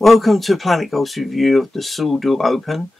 Welcome to Planet Golf's review of the Soudal Open.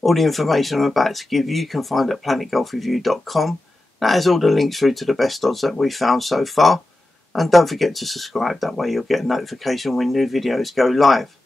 All the information I'm about to give you, can find at planetgolfreview.com. That has all the links through to the best odds that we've found so far. And don't forget to subscribe, that way you'll get a notification when new videos go live.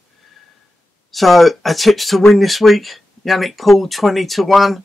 So, our tips to win this week Yannick Paul 20 to 1,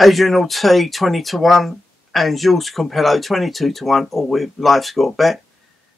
Adrian Otaegui 20 to 1, and Jorge Campillo 22 to 1, all with LiveScore Bet.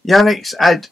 Yannick's had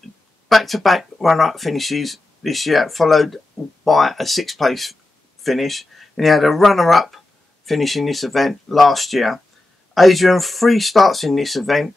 back-to-back run-up finishes this year, followed by a six-place finish, and he had a runner-up finish in this event last year. Adrian, three starts in this event,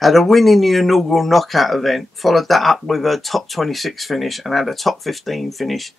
had a win in the inaugural knockout event, followed that up with a top 26 finish, and had a top 15 finish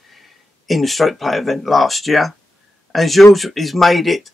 in the stroke play event last year. And Jorge has made it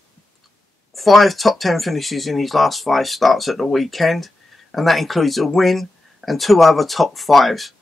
five top 10 finishes in his last five starts at the weekend, and that includes a win and two other top fives.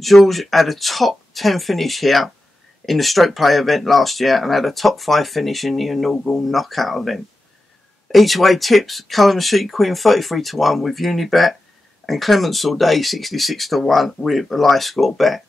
George had a top 10 finish here in the stroke play event last year and had a top 5 finish in the inaugural knockout event. Each way tips Calum Shinkwin 33 to 1 with Unibet and Clement Sordet 66 to 1 with a LiveScore Bet.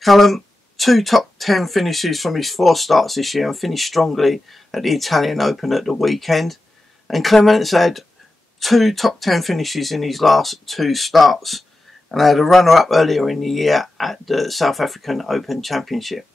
Callum, two top 10 finishes from his four starts this year and finished strongly at the Italian Open at the weekend. And Clement's had two top 10 finishes in his last two starts and I had a runner up earlier in the year at the South African Open Championship.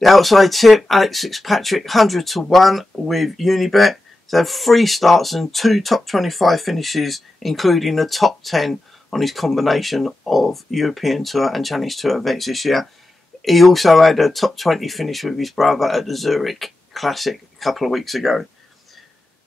The outside tip Alex Fitzpatrick 100 to 1 with Unibet. He's had three starts and two top 25 finishes, including a top 10 on his combination of European Tour and Challenge Tour events this year. He also had a top 20 finish with his brother at the Zurich Classic a couple of weeks ago.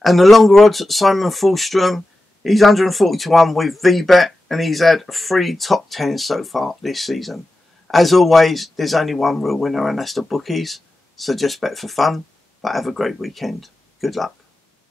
And the longer odds, Simon Forsström, he's 140 to 1 with VBet, and he's had three top 10s so far this season. As always, there's only one real winner, and that's the bookies. So just bet for fun, but have a great weekend. Good luck.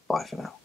Bye for now.